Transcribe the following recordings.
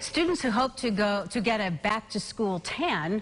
Students who hope to go to get a back to school tan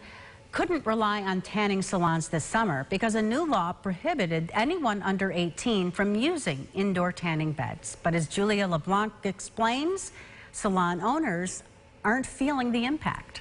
couldn't rely on tanning salons this summer because a new law prohibited anyone under 18 from using indoor tanning beds. But as Julia LeBlanc explains, salon owners aren't feeling the impact.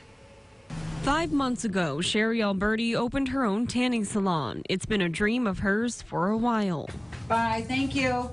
Five months ago, Sherry Alberti opened her own tanning salon. It's been a dream of hers for a while. Bye, thank you.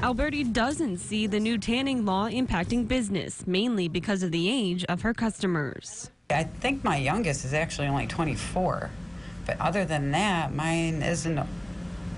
Alberti doesn't see the new tanning law impacting business, mainly because of the age of her customers. I think my youngest is actually only 24, but other than that, mine is an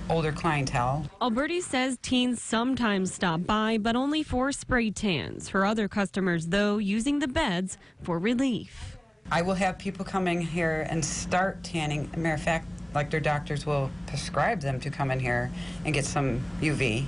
older clientele. Alberti says teens sometimes stop by, but only for spray tans. Her other customers, though, using the beds for relief. I will have people coming here and start tanning. As a matter of fact, like their doctors will prescribe them to come in here and get some UV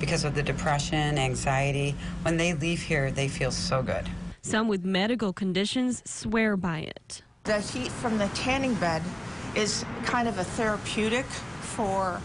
because of the depression, anxiety. When they leave here, they feel so good. Some with medical conditions swear by it. The heat from the tanning bed is kind of a therapeutic for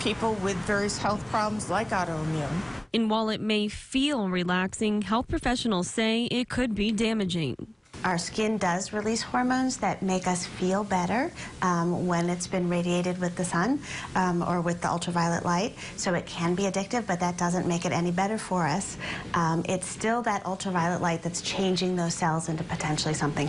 people with various health problems like autoimmune. And while it may feel relaxing, health professionals say it could be damaging. Our skin does release hormones that make us feel better um, when it's been radiated with the sun um, or with the ultraviolet light. So it can be addictive, but that doesn't make it any better for us. Um, it's still that ultraviolet light that's changing those cells into potentially something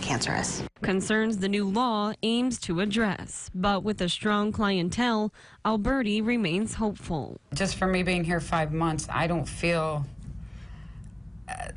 cancerous. Concerns the new law aims to address. But with a strong clientele, Alberti remains hopeful. Just for me being here five months, I don't feel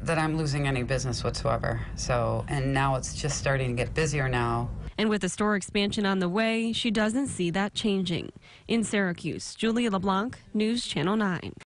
that I'm losing any business whatsoever. So, and now it's just starting to get busier now. And with the store expansion on the way, she doesn't see that changing. In Syracuse, Julia LeBlanc, News Channel 9.